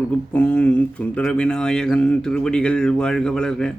குப்பம் சுந்தர விநாயகன் திருவடிகள் வாழ்க வளர்க.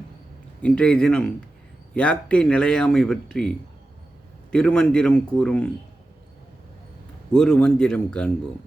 இன்றைய தினம் யாக்கை நிலையாமை பற்றி திருமந்திரம் கூறும் ஒரு மந்திரம் காண்போம்.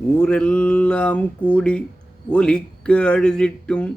ஊரெல்லாம் கூடி ஒலிக்க அழுதிட்டும்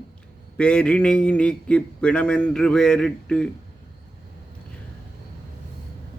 பேரினை நீக்கிப் பிணமென்று பெயரிட்டு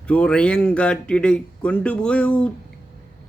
சூறையங்காற்றிடை கொண்டு போய்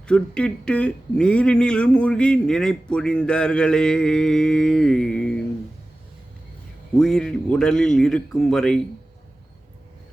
சுட்டிட்டு நீரினில் மூழ்கி நினைப்பொழிந்தார்களே. உயிர் உடலில் இருக்கும் வரை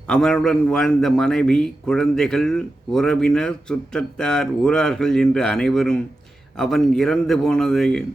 அவனுடன் வாழ்ந்த மனைவி குழந்தைகள் உறவினர் சுற்றத்தார் ஊரார்கள் என்று அனைவரும் அவன் இறந்து போனதை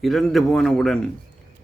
இறந்து போனவுடன்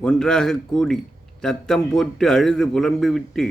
ஒன்றாக கூடி தத்தம் போட்டு அழுது புலம்பிவிட்டு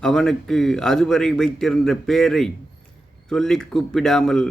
அவனுக்கு அதுவரை வைத்திருந்த பேரை சொல்லிக் கூப்பிடாமல்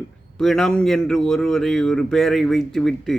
பிணம் என்று ஒருவரை ஒரு பெயரை வைத்துவிட்டு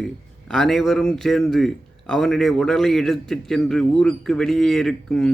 அனைவரும் சேர்ந்து அவனுடைய உடலை எடுத்துச் சென்று ஊருக்கு வெளியே இருக்கும்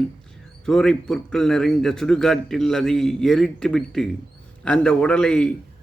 சூறைப்பொருட்கள் நிறைந்த சுடுகாட்டில் அதை எரித்துவிட்டு அந்த உடலை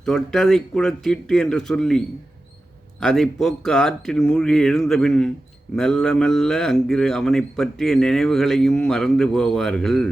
தொட்டதை கூட தீட்டு என்று சொல்லி அதை போக்க ஆற்றில் மூழ்கி எழுந்தபின் மெல்ல மெல்ல அங்கிரு அவனைப் பற்றிய நினைவுகளையும் மறந்து போவார்கள்.